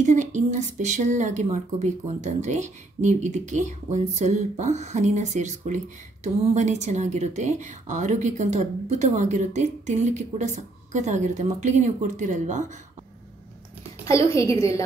ಇದನ್ನು ಇನ್ನು ಸ್ಪೆಷಲ್ಲಾಗಿ ಮಾಡ್ಕೋಬೇಕು ಅಂತಂದರೆ ನೀವು ಇದಕ್ಕೆ ಒಂದು ಸ್ವಲ್ಪ ಹನಿನ ಸೇರಿಸ್ಕೊಳ್ಳಿ. ತುಂಬಾ ಚೆನ್ನಾಗಿರುತ್ತೆ. ಆರೋಗ್ಯಕ್ಕಂತೂ ಅದ್ಭುತವಾಗಿರುತ್ತೆ. ತಿನ್ನಲಿಕ್ಕೆ ಕೂಡ ಸಖತ್ತಾಗಿರುತ್ತೆ. ಮಕ್ಕಳಿಗೆ ನೀವು ಕೊಡ್ತೀರಲ್ವಾ? ಹಲೋ ಹೇಗಿದ್ರಲ್ಲ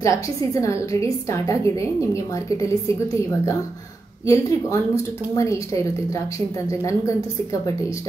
ದ್ರಾಕ್ಷಿ ಸೀಸನ್ ಆಲ್ರೆಡಿ ಸ್ಟಾರ್ಟ್ ಆಗಿದೆ. ನಿಮಗೆ ಮಾರ್ಕೆಟಲ್ಲಿ ಸಿಗುತ್ತೆ ಇವಾಗ. ಎಲ್ರಿಗೂ ಆಲ್ಮೋಸ್ಟ್ ತುಂಬಾ ಇಷ್ಟ ಇರುತ್ತೆ ದ್ರಾಕ್ಷಿ ಅಂತಂದರೆ. ನನಗಂತೂ ಸಿಕ್ಕಾಪಟ್ಟೆ ಇಷ್ಟ.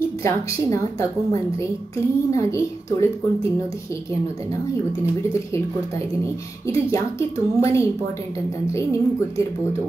ಈ ದ್ರಾಕ್ಷಿನ ತಗೊಂಬಂದರೆ ಕ್ಲೀನಾಗಿ ತೊಳೆದುಕೊಂಡು ತಿನ್ನೋದು ಹೇಗೆ ಅನ್ನೋದನ್ನು ಇವತ್ತಿನ ವಿಡಿಯೋದಲ್ಲಿ ಹೇಳ್ಕೊಡ್ತಾ ಇದ್ದೀನಿ. ಇದು ಯಾಕೆ ತುಂಬಾ ಇಂಪಾರ್ಟೆಂಟ್ ಅಂತಂದರೆ ನಿಮ್ಗೆ ಗೊತ್ತಿರ್ಬೋದು,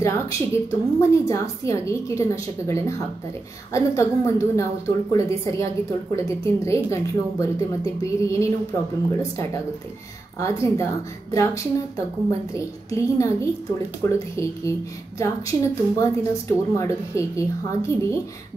ದ್ರಾಕ್ಷಿಗೆ ತುಂಬಾ ಜಾಸ್ತಿಯಾಗಿ ಕೀಟನಾಶಕಗಳನ್ನು ಹಾಕ್ತಾರೆ. ಅದನ್ನ ತಗೊಂಬಂದು ನಾವು ತೊಳ್ಕೊಳ್ಳೋದೆ, ಸರಿಯಾಗಿ ತೊಳ್ಕೊಳ್ಳೋದೆ ತಿಂದರೆ ಗಂಟ್ಲು ನೋವು ಬರುತ್ತೆ ಮತ್ತು ಬೇರೆ ಏನೇನೋ ಪ್ರಾಬ್ಲಮ್ಗಳು ಸ್ಟಾರ್ಟ್ ಆಗುತ್ತೆ. ಆದ್ದರಿಂದ ದ್ರಾಕ್ಷಿನ ತಗೊಂಬಂದರೆ ಕ್ಲೀನಾಗಿ ತೊಳೆದುಕೊಳ್ಳೋದು ಹೇಗೆ? ದ್ರಾಕ್ಷಿನ ತುಂಬ ದಿನ ಸ್ಟೋರ್ ಮಾಡೋದು ಹೇಗೆ? ಹಾಗೆಯೇ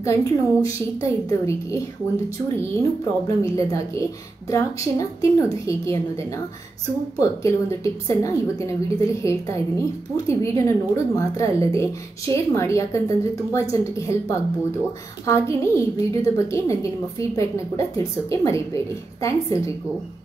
ಗಂಟ್ಲು ನೋವು ಶೀತ ಇದ್ದವರಿಗೆ ಒಂದು ಚೂರು ಏನೂ ಪ್ರಾಬ್ಲಮ್ ಇಲ್ಲದಾಗೆ ದ್ರಾಕ್ಷಿನ ತಿನ್ನೋದು ಹೇಗೆ ಅನ್ನೋದನ್ನು ಸೂಪರ್ ಕೆಲವೊಂದು ಟಿಪ್ಸನ್ನು ಇವತ್ತಿನ ವಿಡಿಯೋದಲ್ಲಿ ಹೇಳ್ತಾ ಇದ್ದೀನಿ. ಪೂರ್ತಿ ವಿಡಿಯೋನ ನೋಡೋದು ಮಾತ್ರ ಅಲ್ಲದೆ ಶೇರ್ ಮಾಡಿ, ಯಾಕಂತಂದರೆ ತುಂಬ ಜನರಿಗೆ ಹೆಲ್ಪ್ ಆಗ್ಬೋದು. ಹಾಗೆಯೇ ಈ ವಿಡಿಯೋದ ಬಗ್ಗೆ ನನಗೆ ನಿಮ್ಮ ಫೀಡ್ಬ್ಯಾಕ್ನ ಕೂಡ ತಿಳಿಸೋಕೆ ಮರೆಯಬೇಡಿ ಥ್ಯಾಂಕ್ಸ್ ಎಲ್ರಿಗೂ.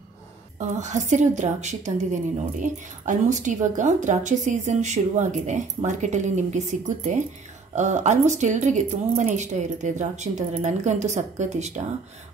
ಹಸಿರು ದ್ರಾಕ್ಷಿ ತಂದಿದ್ದೇನೆ ನೋಡಿ. ಆಲ್ಮೋಸ್ಟ್ ಇವಾಗ ದ್ರಾಕ್ಷಿ ಸೀಸನ್ ಶುರುವಾಗಿದೆ. ಮಾರ್ಕೆಟಲ್ಲಿ ನಿಮಗೆ ಸಿಗುತ್ತೆ. ಆಲ್ಮೋಸ್ಟ್ ಎಲ್ರಿಗೆ ತುಂಬಾ ಇಷ್ಟ ಇರುತ್ತೆ ದ್ರಾಕ್ಷಿ ಅಂತಂದರೆ. ನನಗಂತೂ ಸಖತ್ ಇಷ್ಟ.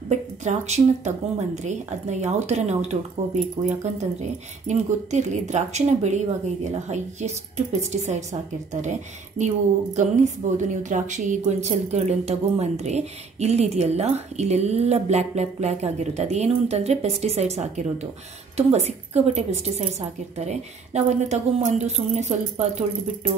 ಬಟ್ ದ್ರಾಕ್ಷಿನ ತಗೊಂಬಂದರೆ ಅದನ್ನ ಯಾವ ಥರ ನಾವು ತೊಡ್ಕೋಬೇಕು? ಯಾಕಂತಂದರೆ ನಿಮ್ಗೆ ಗೊತ್ತಿರಲಿ, ದ್ರಾಕ್ಷಿನ ಬೆಳೆಯುವಾಗ ಇದೆಯಲ್ಲ ಹೈಯೆಸ್ಟ್ ಪೆಸ್ಟಿಸೈಡ್ಸ್ ಹಾಕಿರ್ತಾರೆ. ನೀವು ಗಮನಿಸ್ಬೋದು, ನೀವು ದ್ರಾಕ್ಷಿ ಗೊಂಚಲ್ಗಳನ್ನು ತಗೊಂಬಂದರೆ ಇಲ್ಲಿದೆಯಲ್ಲ, ಇಲ್ಲೆಲ್ಲ ಬ್ಲ್ಯಾಕ್ ಬ್ಲ್ಯಾಕ್ ಬ್ಲ್ಯಾಕ್ ಆಗಿರುತ್ತೆ. ಅದೇನು ಅಂತಂದರೆ ಪೆಸ್ಟಿಸೈಡ್ಸ್ ಹಾಕಿರೋದು. ತುಂಬ ಸಿಕ್ಕಾಪಟ್ಟೆ ಪೆಸ್ಟಿಸೈಡ್ಸ್ ಹಾಕಿರ್ತಾರೆ. ನಾವು ಅದನ್ನ ತಗೊಂಬಂದು ಸುಮ್ಮನೆ ಸ್ವಲ್ಪ ತೊಳೆದುಬಿಟ್ಟು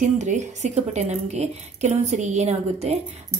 ತಿಂದರೆ ಸಿಕ್ಕಾಪಟ್ಟೆ ನಮಗೆ ಕೆಲವೊಂದು ಸರಿ ಏನಾಗುತ್ತೆ?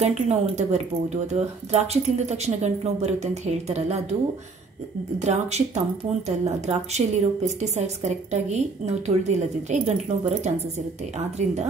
ಗಂಟಲು ನೋವು ಅಂತ ಬರ್ಬೋದು. ಅದು ದ್ರಾಕ್ಷಿ ತಿಂದ ತಕ್ಷಣ ಗಂಟು ನೋವು ಬರುತ್ತೆ ಅಂತ ಹೇಳ್ತಾರಲ್ಲ, ಅದು ದ್ರಾಕ್ಷಿ ತಂಪು ಅಂತಲ್ಲ, ದ್ರಾಕ್ಷಿಯಲ್ಲಿರೋ ಪೆಸ್ಟಿಸೈಡ್ಸ್ ಕರೆಕ್ಟಾಗಿ ನಾವು ತೊಳೆದಿಲ್ಲದಿದ್ದರೆ ಗಂಟ್ಲು ನೋವು ಬರೋ ಚಾನ್ಸಸ್ ಇರುತ್ತೆ. ಆದ್ದರಿಂದ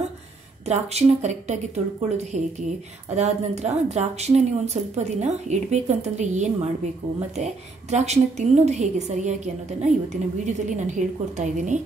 ದ್ರಾಕ್ಷಿನ ಕರೆಕ್ಟಾಗಿ ತೊಳ್ಕೊಳ್ಳೋದು ಹೇಗೆ? ಅದಾದ ನಂತರ ದ್ರಾಕ್ಷಿನ ನೀವು ಒಂದು ಸ್ವಲ್ಪ ದಿನ ಇಡಬೇಕಂತಂದರೆ ಏನು ಮಾಡಬೇಕು? ಮತ್ತು ದ್ರಾಕ್ಷಿನ ತಿನ್ನೋದು ಹೇಗೆ ಸರಿಯಾಗಿ ಅನ್ನೋದನ್ನು ಇವತ್ತಿನ ವಿಡಿಯೋದಲ್ಲಿ ನಾನು ಹೇಳ್ಕೊಡ್ತಾ ಇದ್ದೀನಿ.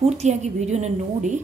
ಪೂರ್ತಿಯಾಗಿ ವಿಡಿಯೋನ ನೋಡಿ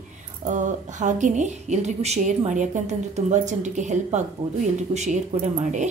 ಹಾಗೆಯೇ ಎಲ್ರಿಗೂ ಶೇರ್ ಮಾಡಿ. ಯಾಕಂತಂದರೆ ತುಂಬ ಜನರಿಗೆ ಹೆಲ್ಪ್ ಆಗ್ಬೋದು. ಎಲ್ರಿಗೂ ಶೇರ್ ಕೂಡ ಮಾಡಿ.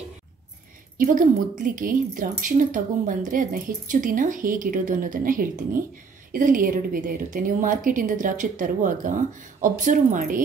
ಇವಾಗ ಮೊದಲಿಗೆ ದ್ರಾಕ್ಷಿನ ತಗೊಂಬಂದರೆ ಅದನ್ನ ಹೆಚ್ಚು ದಿನ ಹೇಗಿಡೋದು ಅನ್ನೋದನ್ನು ಹೇಳ್ತೀನಿ. ಇದರಲ್ಲಿ ಎರಡು ವಿಧ ಇರುತ್ತೆ. ನೀವು ಮಾರ್ಕೆಟಿಂದ ದ್ರಾಕ್ಷಿ ತರುವಾಗ ಅಬ್ಸರ್ವ್ ಮಾಡಿ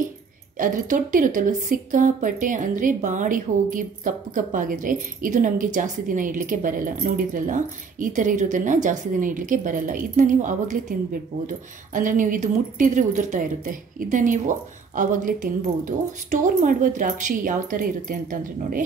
ಅದ್ರ ತೊಟ್ಟಿರುತ್ತಲ್ವ? ಸಿಕ್ಕಾಪಟ್ಟೆ ಅಂದರೆ ಬಾಡಿ ಹೋಗಿ ಕಪ್ಪು ಕಪ್ಪಾಗಿದ್ರೆ ಇದು ನಮಗೆ ಜಾಸ್ತಿ ದಿನ ಇಡಲಿಕ್ಕೆ ಬರಲ್ಲ. ನೋಡಿದ್ರಲ್ಲ? ಈ ಥರ ಇರೋದನ್ನು ಜಾಸ್ತಿ ದಿನ ಇಡಲಿಕ್ಕೆ ಬರಲ್ಲ. ಇದನ್ನ ನೀವು ಆವಾಗಲೇ ತಿಂದುಬಿಡ್ಬೋದು ಅಂದರೆ ನೀವು ಇದು ಮುಟ್ಟಿದರೆ ಉದುರ್ತಾ ಇರುತ್ತೆ. ಇದನ್ನ ನೀವು ಆವಾಗಲೇ ತಿನ್ಬೋದು. ಸ್ಟೋರ್ ಮಾಡುವ ದ್ರಾಕ್ಷಿ ಯಾವ ಥರ ಇರುತ್ತೆ ಅಂತಂದರೆ ನೋಡಿ.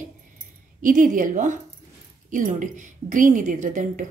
ಇದಿದೆಯಲ್ವಾ? ಇಲ್ಲಿ ನೋಡಿ. ಗ್ರೀನ್ ಇದೆ ಇದರ ದಂಟು.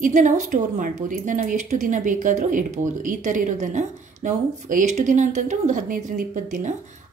ಇದನ್ನ ನಾವು ಸ್ಟೋರ್ ಮಾಡ್ಬೋದು. ಇದನ್ನ ನಾವು ಎಷ್ಟು ದಿನ ಬೇಕಾದರೂ ಇಡ್ಬೋದು. ಈ ಥರ ಇರೋದನ್ನು ನಾವು ಎಷ್ಟು ದಿನ ಅಂತಂದರೆ ಒಂದು ಹದಿನೈದರಿಂದ ಇಪ್ಪತ್ತು ದಿನ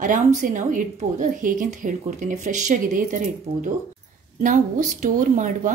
ಆರಾಮ್ಸೆ ನಾವು ಇಡ್ಬೋದು. ಅದು ಹೇಗೆ ಅಂತ ಹೇಳ್ಕೊಡ್ತೀನಿ. ಫ್ರೆಶ್ ಆಗಿ ಈ ಥರ ಇಡ್ಬೋದು. ನಾವು ಸ್ಟೋರ್ ಮಾಡುವ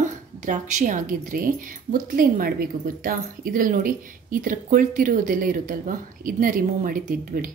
ದ್ರಾಕ್ಷಿ ಆಗಿದ್ದರೆ ಮೊದಲೇನು ಮಾಡಬೇಕು ಗೊತ್ತಾ? ಇದರಲ್ಲಿ ನೋಡಿ, ಈ ಥರ ಕೊಳ್ತಿರೋದೆಲ್ಲ ಇರುತ್ತಲ್ವ? ಇದನ್ನ ರಿಮೂವ್ ಮಾಡಿ ತೆಗೆದುಬಿಡಿ.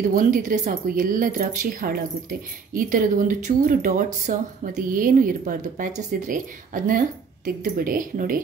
ಇದು ಒಂದಿದ್ರೆ ಸಾಕು, ಎಲ್ಲ ದ್ರಾಕ್ಷಿ ಹಾಳಾಗುತ್ತೆ. ಈ ಥರದ್ದು ಒಂದು ಚೂರು ಡಾಟ್ಸ್ ಮತ್ತು ಏನು ಇರಬಾರ್ದು ಪ್ಯಾಚಸ್ ಇದ್ದರೆ ಅದನ್ನ ತೆಗೆದುಬಿಡಿ. ನೋಡಿ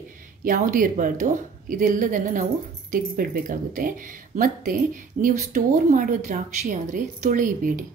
ಯಾವುದು ಇರಬಾರ್ದು. ಇದೆಲ್ಲದನ್ನು ನಾವು ತೆಗೆದುಬಿಡಬೇಕಾಗುತ್ತೆ. ಮತ್ತು ನೀವು ಸ್ಟೋರ್ ಮಾಡೋ ದ್ರಾಕ್ಷಿ ಆದರೆ ತೊಳೆಯಬೇಡಿ.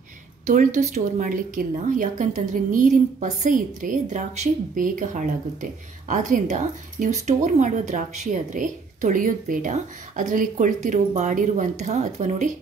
ತೊಳೆದು ಸ್ಟೋರ್ ಮಾಡಲಿಕ್ಕಿಲ್ಲ. ಯಾಕಂತಂದರೆ ನೀರಿನ ಪಸ ಇದ್ದರೆ ದ್ರಾಕ್ಷಿ ಬೇಗ ಹಾಳಾಗುತ್ತೆ. ಆದ್ದರಿಂದ ನೀವು ಸ್ಟೋರ್ ಮಾಡೋ ದ್ರಾಕ್ಷಿ ಆದರೆ ತೊಳೆಯೋದು ಬೇಡ. ಅದರಲ್ಲಿ ಕೊಳ್ತಿರೋ, ಬಾಡಿರುವಂತಹ, ಅಥವಾ ನೋಡಿ,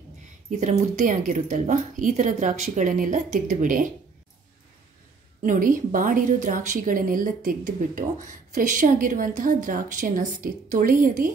ಈ ಥರ ಮುದ್ದೆ ಆಗಿರುತ್ತಲ್ವ, ಈ ಥರ ದ್ರಾಕ್ಷಿಗಳನ್ನೆಲ್ಲ ತೆಗೆದುಬಿಡಿ. ನೋಡಿ, ಬಾಡಿರೋ ದ್ರಾಕ್ಷಿಗಳನ್ನೆಲ್ಲ ತೆಗೆದುಬಿಟ್ಟು ಫ್ರೆಶ್ ಆಗಿರುವಂತಹ ದ್ರಾಕ್ಷಿಯನ್ನಷ್ಟೇ ತೊಳೆಯದೆ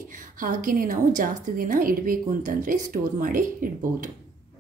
ಹಾಗೆಯೇ ನಾವು ಜಾಸ್ತಿ ದಿನ ಇಡಬೇಕು ಅಂತಂದರೆ ಸ್ಟೋರ್ ಮಾಡಿ ಇಡ್ಬೋದು.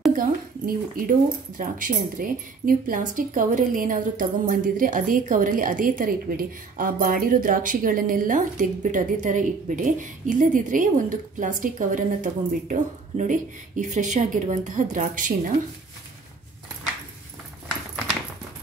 ಇವಾಗ ನೀವು ಇಡೋ ದ್ರಾಕ್ಷಿ ಅಂದರೆ ನೀವು ಪ್ಲಾಸ್ಟಿಕ್ ಕವರಲ್ಲಿ ಏನಾದರೂ ತಗೊಂಬಂದಿದ್ರೆ ಅದೇ ಕವರಲ್ಲಿ ಅದೇ ಥರ ಇಟ್ಬಿಡಿ. ಆ ಬಾಡಿರೋ ದ್ರಾಕ್ಷಿಗಳನ್ನೆಲ್ಲ ತೆಗೆದ್ಬಿಟ್ಟು ಅದೇ ಥರ ಇಟ್ಬಿಡಿ. ಇಲ್ಲದಿದ್ದರೆ ಒಂದು ಪ್ಲಾಸ್ಟಿಕ್ ಕವರನ್ನು ತಗೊಂಡ್ಬಿಟ್ಟು ನೋಡಿ, ಈ ಫ್ರೆಶ್ ಆಗಿರುವಂತಹ ದ್ರಾಕ್ಷಿನ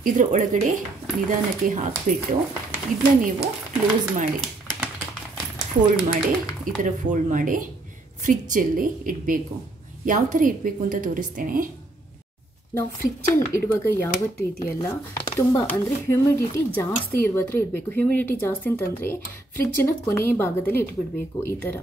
ಇದರ ಒಳಗಡೆ ನಿಧಾನಕ್ಕೆ ಹಾಕಿಬಿಟ್ಟು ಇದನ್ನ ನೀವು ಕ್ಲೋಸ್ ಮಾಡಿ, ಫೋಲ್ಡ್ ಮಾಡಿ, ಈ ಥರ ಫೋಲ್ಡ್ ಮಾಡಿ, ಫ್ರಿಜ್ಜಲ್ಲಿ ಇಡಬೇಕು. ಯಾವ ಥರ ಇಡಬೇಕು ಅಂತ ತೋರಿಸ್ತೇನೆ. ನಾವು ಫ್ರಿಜ್ಜಲ್ಲಿ ಇಡುವಾಗ ಯಾವತ್ತೂ ಇದೆಯಲ್ಲ, ತುಂಬ ಅಂದರೆ ಹ್ಯೂಮಿಡಿಟಿ ಜಾಸ್ತಿ ಇರುವ ಹತ್ರ ಇಡಬೇಕು. ಹ್ಯೂಮಿಡಿಟಿ ಜಾಸ್ತಿ ಅಂತಂದರೆ ಫ್ರಿಜ್ಜಿನ ಕೊನೆಯ ಭಾಗದಲ್ಲಿ ಇಟ್ಬಿಡಬೇಕು ಈ ಥರ.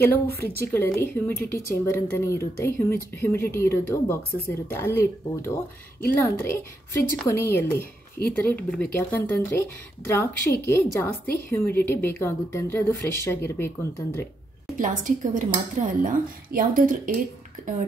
ಕೆಲವು ಫ್ರಿಜ್ಜುಗಳಲ್ಲಿ ಹ್ಯೂಮಿಡಿಟಿ ಚೇಂಬರ್ ಅಂತಲೇ ಇರುತ್ತೆ. ಹ್ಯುಮಿ ಹ್ಯುಮಿಡಿಟಿ ಇರೋದು ಬಾಕ್ಸಸ್ ಇರುತ್ತೆ. ಅಲ್ಲಿ ಇಟ್ಬೋದು ಇಲ್ಲ ಅಂದರೆ ಫ್ರಿಜ್ ಕೊನೆಯಲ್ಲಿ ಈ ಥರ ಇಟ್ಬಿಡ್ಬೇಕು. ಯಾಕಂತಂದರೆ ದ್ರಾಕ್ಷಿಗೆ ಜಾಸ್ತಿ ಹ್ಯೂಮಿಡಿಟಿ ಬೇಕಾಗುತ್ತೆ ಅಂದರೆ ಅದು ಫ್ರೆಶ್ ಆಗಿರಬೇಕು ಅಂತಂದರೆ. ಪ್ಲಾಸ್ಟಿಕ್ ಕವರ್ ಮಾತ್ರ ಅಲ್ಲ, ಯಾವುದಾದ್ರೂ ಏಟ್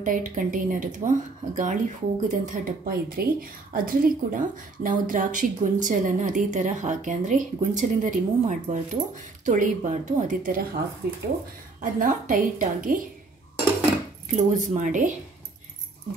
ಟೈಟ್ ಕಂಟೈನರ್ ಅಥವಾ ಗಾಳಿ ಹೋಗದಂಥ ಡಬ್ಬ ಇದ್ದರೆ ಅದರಲ್ಲಿ ಕೂಡ ನಾವು ದ್ರಾಕ್ಷಿ ಗೊಂಚಲನ್ನು ಅದೇ ಥರ ಹಾಕಿ, ಅಂದರೆ ಗೊಂಚಲಿಂದ ರಿಮೂವ್ ಮಾಡಬಾರ್ದು, ತೊಳೆಯಬಾರ್ದು, ಅದೇ ಥರ ಹಾಕಿಬಿಟ್ಟು ಅದನ್ನ ಟೈಟಾಗಿ ಕ್ಲೋಸ್ ಮಾಡಿ,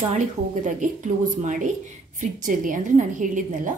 ಗಾಳಿ ಹೋಗದಾಗೆ ಕ್ಲೋಸ್ ಮಾಡಿ ಫ್ರಿಜ್ಜಲ್ಲಿ ಅಂದರೆ ನಾನು ಹೇಳಿದ್ನಲ್ಲ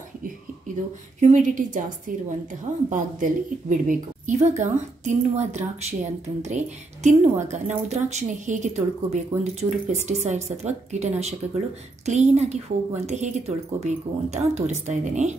ಇದು ಹ್ಯುಮಿಡಿಟಿ ಜಾಸ್ತಿ ಇರುವಂತಹ ಭಾಗದಲ್ಲಿ ಇಟ್ಬಿಡಬೇಕು. ಇವಾಗ ತಿನ್ನುವ ದ್ರಾಕ್ಷಿ ಅಂತಂದರೆ ತಿನ್ನುವಾಗ ನಾವು ದ್ರಾಕ್ಷಿನ ಹೇಗೆ ತೊಳ್ಕೋಬೇಕು? ಒಂದು ಚೂರು ಪೆಸ್ಟಿಸೈಡ್ಸ್ ಅಥವಾ ಕೀಟನಾಶಕಗಳು ಕ್ಲೀನಾಗಿ ಹೋಗುವಂತೆ ಹೇಗೆ ತೊಳ್ಕೋಬೇಕು ಅಂತ ತೋರಿಸ್ತಾ ಇದ್ದೇನೆ.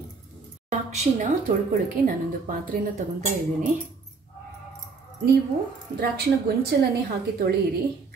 ದ್ರಾಕ್ಷಿನ ತೊಳ್ಕೊಳ್ಳೋಕ್ಕೆ ನಾನೊಂದು ಪಾತ್ರೆನ ತಗೊತಾ ಇದ್ದೇನೆ. ನೀವು ದ್ರಾಕ್ಷಿನ ಗೊಂಚಲನ್ನೇ ಹಾಕಿ ತೊಳೆಯಿರಿ.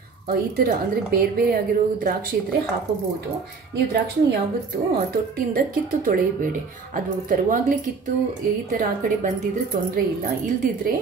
ಈ ಥರ ಅಂದರೆ ಬೇರೆ ಬೇರೆ ಆಗಿರೋ ದ್ರಾಕ್ಷಿ ಇದ್ದರೆ ಹಾಕೋಬಹುದು. ನೀವು ದ್ರಾಕ್ಷಿನ ಯಾವತ್ತೂ ತೊಟ್ಟಿಂದ ಕಿತ್ತು ತೊಳೆಯಬೇಡಿ. ಅದು ತರುವಾಗಲೇ ಕಿತ್ತು ಈ ಥರ ಆ ಕಡೆ ಬಂದಿದ್ರೆ ತೊಂದರೆ ಇಲ್ಲ. ಇಲ್ದಿದ್ರೆ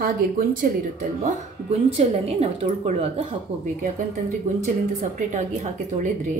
ಹಾಗೆ ಗೊಂಚಲಿರುತ್ತಲ್ವ ಗೊಂಚಲನ್ನೇ ನಾವು ತೊಳ್ಕೊಳ್ಳುವಾಗ ಹಾಕೋಬೇಕು. ಯಾಕಂತಂದರೆ ಗೊಂಚಲಿಂದ ಸಪ್ರೇಟಾಗಿ ಹಾಕಿ ತೊಳೆದ್ರೆ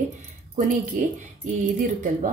ಕೊನೆಗೆ ಈ ಇದಿರುತ್ತಲ್ವ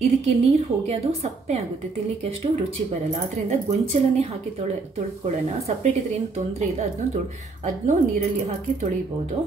ಇದಕ್ಕೆ ನೀರು ಹೋಗಿ ಅದು ಸಪ್ಪೆ ಆಗುತ್ತೆ ತಿನ್ನಲಿಕ್ಕೆ ಅಷ್ಟು ರುಚಿ ಬರಲ್ಲ. ಆದ್ದರಿಂದ ಗೊಂಚಲನ್ನೇ ಹಾಕಿ ತೊಳೆ, ತೊಳ್ಕೊಳ್ಳೋಣ. ಸಪ್ರೇಟ್ ಇದ್ರೆ ಏನು ತೊಂದರೆ ಇಲ್ಲ ಅದನ್ನೂ ತೊಳ್ ಅದನ್ನೂ ನೀರಲ್ಲಿ ಹಾಕಿ ತೊಳಿಬೋದು.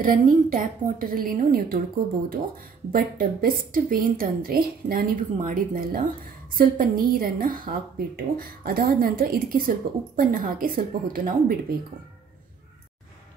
ರನ್ನಿಂಗ್ ಟ್ಯಾಪ್ ವಾಟರಲ್ಲಿನೂ ನೀವು ತೊಳ್ಕೋಬೋದು. ಬಟ್ ಬೆಸ್ಟ್ ವೇ ಅಂತಂದರೆ ನಾನಿವಾಗ ಮಾಡಿದ್ನಲ್ಲ, ಸ್ವಲ್ಪ ನೀರನ್ನು ಹಾಕಿಬಿಟ್ಟು, ಅದಾದ ನಂತರ ಇದಕ್ಕೆ ಸ್ವಲ್ಪ ಉಪ್ಪನ್ನು ಹಾಕಿ ಸ್ವಲ್ಪ ಹೊತ್ತು ನಾವು ಬಿಡಬೇಕು.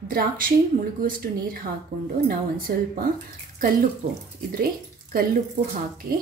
ದ್ರಾಕ್ಷಿ ಮುಳುಗುವಷ್ಟು ನೀರು ಹಾಕ್ಕೊಂಡು ನಾವು ಒಂದು ಸ್ವಲ್ಪ ಕಲ್ಲುಪ್ಪು ಇದ್ರೆ ಕಲ್ಲುಪ್ಪು ಹಾಕಿ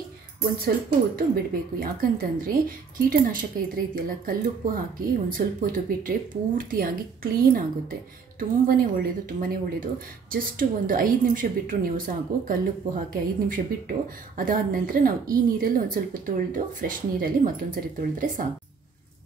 ಒಂದು ಸ್ವಲ್ಪ ಹೊತ್ತು ಬಿಡಬೇಕು. ಯಾಕಂತಂದರೆ ಕೀಟನಾಶಕ ಇದ್ರೆ ಇದೆಯಲ್ಲ, ಕಲ್ಲುಪ್ಪು ಹಾಕಿ ಒಂದು ಸ್ವಲ್ಪ ಹೊತ್ತು ಬಿಟ್ಟರೆ ಪೂರ್ತಿಯಾಗಿ ಕ್ಲೀನ್ ಆಗುತ್ತೆ. ತುಂಬಾ ಒಳ್ಳೆಯದು ತುಂಬಾ ಒಳ್ಳೆಯದು ಜಸ್ಟ್ ಒಂದು ಐದು ನಿಮಿಷ ಬಿಟ್ಟರು ನೀವು ಸಾಕು. ಕಲ್ಲುಪ್ಪು ಹಾಕಿ ಐದು ನಿಮಿಷ ಬಿಟ್ಟು ಅದಾದ ನಂತರ ನಾವು ಈ ನೀರಲ್ಲಿ ಒಂದು ಸ್ವಲ್ಪ ತೊಳೆದು ಫ್ರೆಶ್ ನೀರಲ್ಲಿ ಮತ್ತೊಂದು ಸರಿ ತೊಳೆದ್ರೆ ಸಾಕು.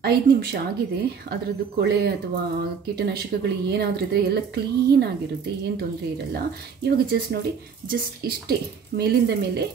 ಐದು ನಿಮಿಷ ಆಗಿದೆ. ಅದರದ್ದು ಕೊಳೆ ಅಥವಾ ಕೀಟನಾಶಕಗಳು ಏನಾದರೂ ಇದ್ದರೆ ಎಲ್ಲ ಕ್ಲೀನ್ ಆಗಿರುತ್ತೆ, ಏನು ತೊಂದರೆ ಇರಲ್ಲ. ಇವಾಗ ಜಸ್ಟ್ ನೋಡಿ ಜಸ್ಟ್ ಇಷ್ಟೇ. ಮೇಲಿಂದ ಮೇಲೆ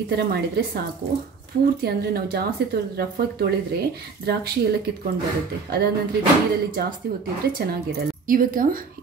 ಈ ಥರ ಮಾಡಿದರೆ ಸಾಕು. ಪೂರ್ತಿ ಅಂದರೆ ನಾವು ಜಾಸ್ತಿ ತೊಳೆದು ರಫಾಗಿ ತೊಳೆದ್ರೆ ದ್ರಾಕ್ಷಿ ಎಲ್ಲ ಕಿತ್ಕೊಂಡು ಬರುತ್ತೆ. ಅದಾದ ನಂತರ ನೀರಲ್ಲಿ ಜಾಸ್ತಿ ಹೊತ್ತಿದ್ರೆ ಚೆನ್ನಾಗಿರಲ್ಲ. ಇವಾಗ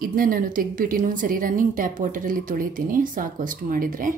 ಇದನ್ನ ನಾನು ತೆಗೆದ್ಬಿಟ್ಟು ಇನ್ನೊಂದು ಸರಿ ರನ್ನಿಂಗ್ ಟ್ಯಾಪ್ ವಾಟರಲ್ಲಿ ತೊಳಿತೀನಿ. ಸಾಕು ಅಷ್ಟು ಮಾಡಿದರೆ.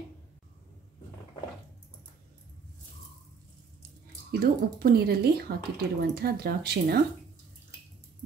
ಇದು ಉಪ್ಪು ನೀರಲ್ಲಿ ಹಾಕಿಟ್ಟಿರುವಂತಹ ದ್ರಾಕ್ಷಿನ.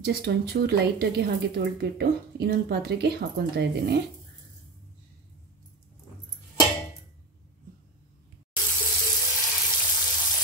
ಜಸ್ಟ್ ಒಂಚೂರು ಲೈಟಾಗಿ ಹಾಗೆ ತೊಳೆದ್ಬಿಟ್ಟು ಇನ್ನೊಂದು ಪಾತ್ರೆಗೆ ಹಾಕೊತಾ ಇದ್ದೀನಿ.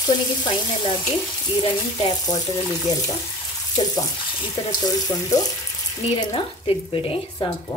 ಕೊನೆಗೆ ಫೈನಲ್ ಆಗಿ ಈ ರನ್ನಿಂಗ್ ಟ್ಯಾಪ್ ವಾಟರಲ್ಲಿ ಇದೆಯಲ್ವ ಸ್ವಲ್ಪ ಈ ಥರ ತೊಳ್ಕೊಂಡು ನೀರನ್ನು ತೆಗೆದ್ಬಿಡಿ, ಸಾಕು.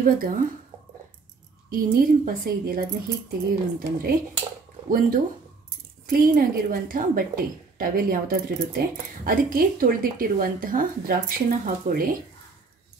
ಇವಾಗ ಈ ನೀರಿನ ಪಸೆ ಇದೆಯಲ್ಲ, ಅದನ್ನ ಹೀಗೆ ತೆಗೆಯೋದು ಅಂತಂದರೆ ಒಂದು ಕ್ಲೀನಾಗಿರುವಂಥ ಬಟ್ಟೆ ಟವೆಲ್ ಯಾವುದಾದ್ರೂ ಇರುತ್ತೆ. ಅದಕ್ಕೆ ತೊಳೆದಿಟ್ಟಿರುವಂತಹ ದ್ರಾಕ್ಷಿನ ಹಾಕೊಳ್ಳಿ,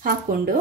ಹಾಕ್ಕೊಂಡು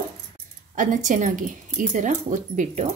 ಅದನ್ನ ಚೆನ್ನಾಗಿ ಈ ಥರ ಒತ್ಬಿಟ್ಟು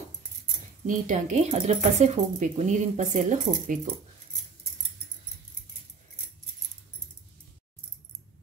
ನೀಟಾಗಿ ಅದರ ಪಸೆ ಹೋಗಬೇಕು, ನೀರಿನ ಪಸೆ ಎಲ್ಲ ಹೋಗಬೇಕು.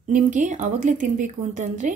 ನಿಮಗೆ ಆವಾಗಲೇ ತಿನ್ನಬೇಕು ಅಂತಂದರೆ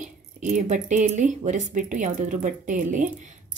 ಈ ಬಟ್ಟೆಯಲ್ಲಿ ಒರೆಸ್ಬಿಟ್ಟು, ಯಾವುದಾದ್ರೂ ಬಟ್ಟೆಯಲ್ಲಿ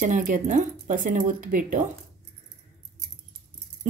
ಚೆನ್ನಾಗಿ ಅದನ್ನ ಪಸೆನ ಒತ್ತಿಬಿಟ್ಟು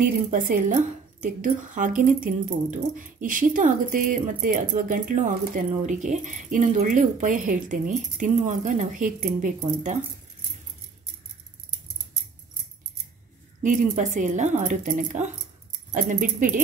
ನೀರಿನ ಪಸೆ ಎಲ್ಲ ತೆಗೆದು ಹಾಗೆಯೇ ತಿನ್ಬೋದು. ಈ ಶೀತ ಆಗುತ್ತೆ ಮತ್ತು ಅಥವಾ ಗಂಟಲು ಆಗುತ್ತೆ ಅನ್ನೋರಿಗೆ ಇನ್ನೊಂದು ಒಳ್ಳೆಯ ಉಪಾಯ ಹೇಳ್ತೀನಿ. ತಿನ್ನುವಾಗ ನಾವು ಹೇಗೆ ತಿನ್ನಬೇಕು ಅಂತ. ನೀರಿನ ಪಸೆ ಎಲ್ಲ ಆರೋ ತನಕ. ಅದನ್ನ ಬಿಟ್ಬಿಡಿ.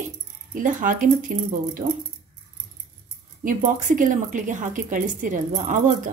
ಇಲ್ಲ ಹಾಗೇನೂ ತಿನ್ಬೋದು. ನೀವು ಬಾಕ್ಸಿಗೆಲ್ಲ ಮಕ್ಕಳಿಗೆ ಹಾಕಿ ಕಳಿಸ್ತೀರಲ್ವ? ಆವಾಗ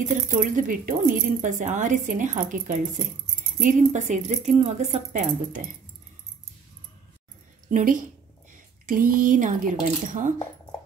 ಈ ಥರ ತೊಳೆದು ಬಿಟ್ಟು ನೀರಿನ ಪಸೆ ಆರಿಸಿನೇ ಹಾಕಿ ಕಳಿಸಿ. ನೀರಿನ ಪಸೆ ಇದ್ದರೆ ತಿನ್ನುವಾಗ ಸಪ್ಪೆ ಆಗುತ್ತೆ. ನೋಡಿ ಕ್ಲೀನ್ ಆಗಿರುವಂತಹ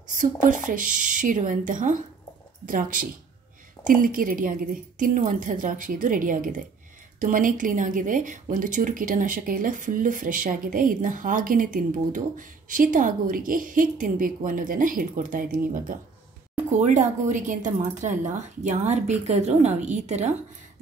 ಸೂಪರ್ ಫ್ರೆಶ್ ಇರುವಂತಹ ದ್ರಾಕ್ಷಿ. ತಿನ್ನಲಿಕ್ಕೆ ರೆಡಿಯಾಗಿದೆ ತಿನ್ನುವಂಥ ದ್ರಾಕ್ಷಿ ಇದು ರೆಡಿಯಾಗಿದೆ ತುಂಬಾ ಕ್ಲೀನ್ ಆಗಿದೆ. ಒಂದು ಚೂರು ಕೀಟನಾಶಕ ಎಲ್ಲ ಫುಲ್ಲು ಫ್ರೆಶ್ ಆಗಿದೆ. ಇದನ್ನ ಹಾಗೇ ತಿನ್ಬೋದು. ಶೀತ ಆಗೋರಿಗೆ ಹೇಗೆ ತಿನ್ನಬೇಕು ಅನ್ನೋದನ್ನು ಹೇಳ್ಕೊಡ್ತಾ ಇದ್ದೀನಿ ಇವಾಗ. ಕೋಲ್ಡ್ ಆಗೋರಿಗೆ ಅಂತ ಮಾತ್ರ ಅಲ್ಲ, ಯಾರು ಬೇಕಾದರೂ ನಾವು ಈ ಥರ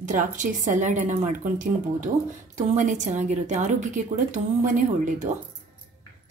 ದ್ರಾಕ್ಷಿ ಸಲಾಡನ್ನು ಮಾಡ್ಕೊಂಡು ತಿನ್ಬೋದು. ತುಂಬಾ ಚೆನ್ನಾಗಿರುತ್ತೆ. ಆರೋಗ್ಯಕ್ಕೆ ಕೂಡ ತುಂಬಾ ಒಳ್ಳೆಯದು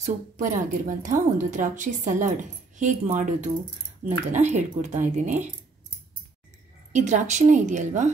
ಸೂಪರ್ ಆಗಿರುವಂಥ ಒಂದು ದ್ರಾಕ್ಷಿ ಸಲಾಡ್ ಹೇಗೆ ಮಾಡೋದು ಅನ್ನೋದನ್ನು ಹೇಳ್ಕೊಡ್ತಾ ಇದ್ದೀನಿ. ಈ ದ್ರಾಕ್ಷಿನ ಇದೆಯಲ್ವಾ?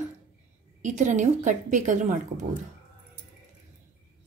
ಈ ಥರ ನೀವು ಕಟ್ ಬೇಕಾದರೂ ಮಾಡ್ಕೋಬೋದು.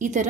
ಈ ಥರ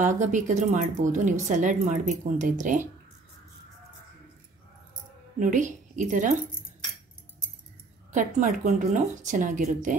ಭಾಗ ಬೇಕಾದರೂ ಮಾಡ್ಬೋದು. ನೀವು ಸಲಾಡ್ ಮಾಡಬೇಕು ಅಂತ ಇದ್ದರೆ ನೋಡಿ, ಈ ಥರ ಕಟ್ ಮಾಡಿಕೊಂಡ್ರೂ ಚೆನ್ನಾಗಿರುತ್ತೆ.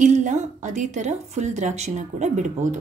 ಇಲ್ಲ, ಅದೇ ಥರ ಫುಲ್ ದ್ರಾಕ್ಷಿನ ಕೂಡ ಬಿಡ್ಬೋದು.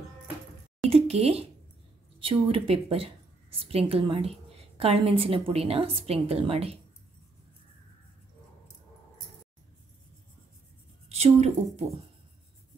ಇದಕ್ಕೆ ಚೂರು ಪೆಪ್ಪರ್ ಸ್ಪ್ರಿಂಕಲ್ ಮಾಡಿ, ಕಾಳುಮೆಣಸಿನ ಪುಡಿನ ಸ್ಪ್ರಿಂಕಲ್ ಮಾಡಿ. ಚೂರು ಉಪ್ಪು.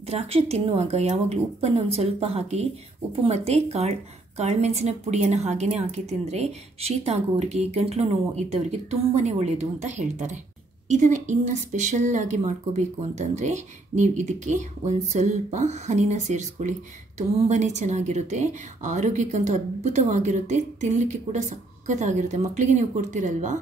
ದ್ರಾಕ್ಷಿ ತಿನ್ನುವಾಗ ಯಾವಾಗಲೂ ಉಪ್ಪನ್ನು ಒಂದು ಸ್ವಲ್ಪ ಹಾಕಿ, ಉಪ್ಪು ಮತ್ತು ಕಾಳು, ಕಾಳುಮೆಣಸಿನ ಪುಡಿಯನ್ನು ಹಾಗೆಯೇ ಹಾಕಿ ತಿಂದರೆ ಶೀತ ಆಗೋರಿಗೆ ಗಂಟ್ಲು ನೋವು ಇದ್ದವರಿಗೆ ತುಂಬಾ ಒಳ್ಳೆಯದು ಅಂತ ಹೇಳ್ತಾರೆ. ಇದನ್ನು ಇನ್ನು ಸ್ಪೆಷಲ್ಲಾಗಿ ಮಾಡ್ಕೋಬೇಕು ಅಂತಂದರೆ ನೀವು ಇದಕ್ಕೆ ಒಂದು ಸ್ವಲ್ಪ ಹನಿನ ಸೇರಿಸ್ಕೊಳ್ಳಿ. ತುಂಬಾ ಚೆನ್ನಾಗಿರುತ್ತೆ. ಆರೋಗ್ಯಕ್ಕಂತೂ ಅದ್ಭುತವಾಗಿರುತ್ತೆ. ತಿನ್ನಲಿಕ್ಕೆ ಕೂಡ ಸಖತ್ತಾಗಿರುತ್ತೆ. ಮಕ್ಕಳಿಗೆ ನೀವು ಕೊಡ್ತೀರಲ್ವಾ?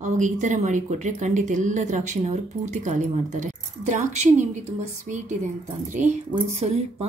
ಅವಾಗ ಈ ಥರ ಮಾಡಿ ಕೊಟ್ಟರೆ ಖಂಡಿತ ಎಲ್ಲ ದ್ರಾಕ್ಷಿನ ಅವರು ಪೂರ್ತಿ ಖಾಲಿ ಮಾಡ್ತಾರೆ. ದ್ರಾಕ್ಷಿ ನಿಮಗೆ ತುಂಬ ಸ್ವೀಟ್ ಇದೆ ಅಂತಂದರೆ ಒಂದು ಸ್ವಲ್ಪ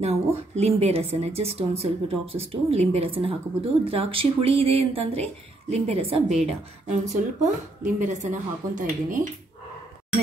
ನಾವು ಲಿಂಬೆ ರಸನ ಜಸ್ಟ್ ಒಂದು ಸ್ವಲ್ಪ ಡ್ರಾಪ್ಸಷ್ಟು ಲಿಂಬೆ ರಸನ ಹಾಕೋಬೋದು ದ್ರಾಕ್ಷಿ ಹುಳಿ ಇದೆ ಅಂತಂದರೆ ಲಿಂಬೆ ರಸ ಬೇಡ. ನಾನು ಒಂದು ಸ್ವಲ್ಪ ಲಿಂಬೆ ರಸನ ಹಾಕೊತಾ ಇದ್ದೀನಿ.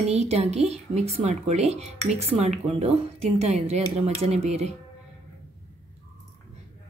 ನೀಟಾಗಿ ಮಿಕ್ಸ್ ಮಾಡ್ಕೊಳ್ಳಿ. ಮಿಕ್ಸ್ ಮಾಡಿಕೊಂಡು ತಿಂತಾ ಇದ್ರೆ ಅದರ ಮಜನೇ ಬೇರೆ.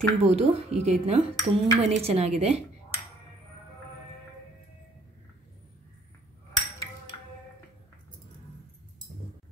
ತಿನ್ಬೋದು. ಈಗ ಇದನ್ನ ತುಂಬಾ ಚೆನ್ನಾಗಿದೆ.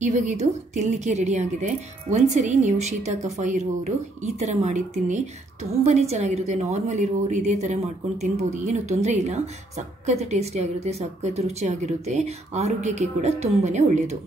ಇವಾಗ ಇದು ತಿನ್ನಲಿಕ್ಕೆ ರೆಡಿಯಾಗಿದೆ ಒಂದ್ಸರಿ ನೀವು ಶೀತ, ಕಫ ಇರುವವರು ಈ ಥರ ಮಾಡಿ ತಿನ್ನಿ. ತುಂಬಾ ಚೆನ್ನಾಗಿರುತ್ತೆ. ನಾರ್ಮಲ್ ಇರುವವರು ಇದೇ ಥರ ಮಾಡ್ಕೊಂಡು ತಿನ್ಬೋದು. ಏನು ತೊಂದರೆ ಇಲ್ಲ. ಸಖತ್ ಟೇಸ್ಟಿಯಾಗಿರುತ್ತೆ ಸಖತ್ ರುಚಿಯಾಗಿರುತ್ತೆ ಆರೋಗ್ಯಕ್ಕೆ ಕೂಡ ತುಂಬಾ ಒಳ್ಳೆಯದು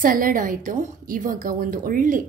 ಸಲಾಡ್ ಆಯಿತು. ಇವಾಗ ಒಂದು ಒಳ್ಳೆ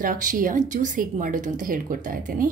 ದ್ರಾಕ್ಷಿಯ ಜ್ಯೂಸ್ ಹೇಗೆ ಮಾಡೋದು ಅಂತ ಹೇಳ್ಕೊಡ್ತಾ ಇದ್ದೀನಿ.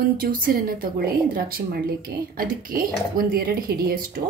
ಒಂದು ಜ್ಯೂಸರನ್ನು ತಗೊಳ್ಳಿ ದ್ರಾಕ್ಷಿ ಮಾಡಲಿಕ್ಕೆ. ಅದಕ್ಕೆ ಒಂದೆರಡು ಹಿಡಿಯಷ್ಟು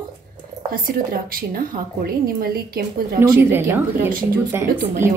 ಹಸಿರು ದ್ರಾಕ್ಷಿನ ಹಾಕೊಳ್ಳಿ. ನಿಮ್ಮಲ್ಲಿ ಕೆಂಪು ದ್ರಾಕ್ಷಿ ಕೆಂಪು ದ್ರಾಕ್ಷಿ ಜ್ಯೂಸ್ ಕೂಡ ತುಂಬಾನೇ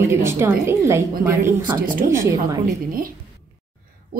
ಹಾಕೊಂಡಿದ್ದೀನಿ.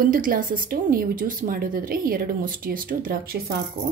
ಒಂದು ಗ್ಲಾಸಷ್ಟು ನೀವು ಜ್ಯೂಸ್ ಮಾಡೋದಾದ್ರೆ ಎರಡು ಮುಷ್ಟಿಯಷ್ಟು ದ್ರಾಕ್ಷಿ ಸಾಕು.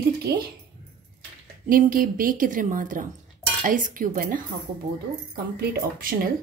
ಇದಕ್ಕೆ ನಿಮಗೆ ಬೇಕಿದ್ರೆ ಮಾತ್ರ ಐಸ್ ಕ್ಯೂಬನ್ನು ಹಾಕೋಬೋದು. Complete optional.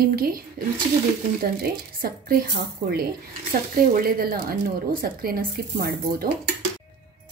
ನಿಮಗೆ ರುಚಿಗೆ ಬೇಕು ಅಂತಂದರೆ ಸಕ್ಕರೆ ಹಾಕ್ಕೊಳ್ಳಿ ಸಕ್ಕರೆ ಒಳ್ಳೆಯದಲ್ಲ ಅನ್ನೋರು ಸಕ್ಕರೆನ ಸ್ಕಿಪ್ ಮಾಡ್ಬೋದು.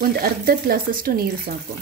ಒಂದು ಅರ್ಧ ಗ್ಲಾಸಷ್ಟು ನೀರು ಸಾಕು.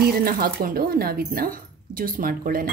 ನೀರನ್ನು ಹಾಕ್ಕೊಂಡು ನಾವಿದನ್ನ ಜ್ಯೂಸ್ ಮಾಡ್ಕೊಳ್ಳೋಣ.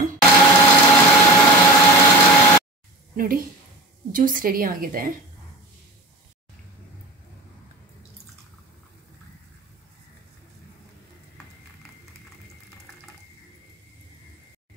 ನೋಡಿ, ಜ್ಯೂಸ್ ರೆಡಿ ಆಗಿದೆ.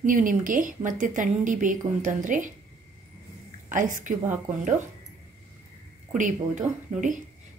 ನೀವು ನಿಮಗೆ ಮತ್ತೆ ಥಂಡಿ ಬೇಕು ಅಂತಂದರೆ ಐಸ್ ಕ್ಯೂಬ್ ಹಾಕ್ಕೊಂಡು ಕುಡಿಬೋದು. ನೋಡಿ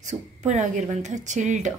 ಸೂಪರ್ ಆಗಿರುವಂಥ ಚಿಲ್ಡ್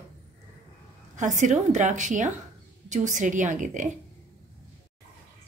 ಹಸಿರು ದ್ರಾಕ್ಷಿಯ ಜ್ಯೂಸ್ ರೆಡಿಯಾಗಿದೆ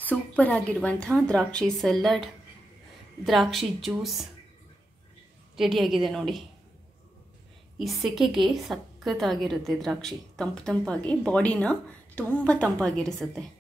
ಸೂಪರ್ ದ್ರಾಕ್ಷಿ ಸಲಾಡ್, ದ್ರಾಕ್ಷಿ ಜ್ಯೂಸ್ ರೆಡಿಯಾಗಿದೆ ನೋಡಿ. ಈ ಸೆಕೆಗೆ ಸಖತ್ತಾಗಿರುತ್ತೆ ದ್ರಾಕ್ಷಿ, ತಂಪು ತಂಪಾಗಿ, ಬಾಡಿನ ತುಂಬ ತಂಪಾಗಿರಿಸುತ್ತೆ.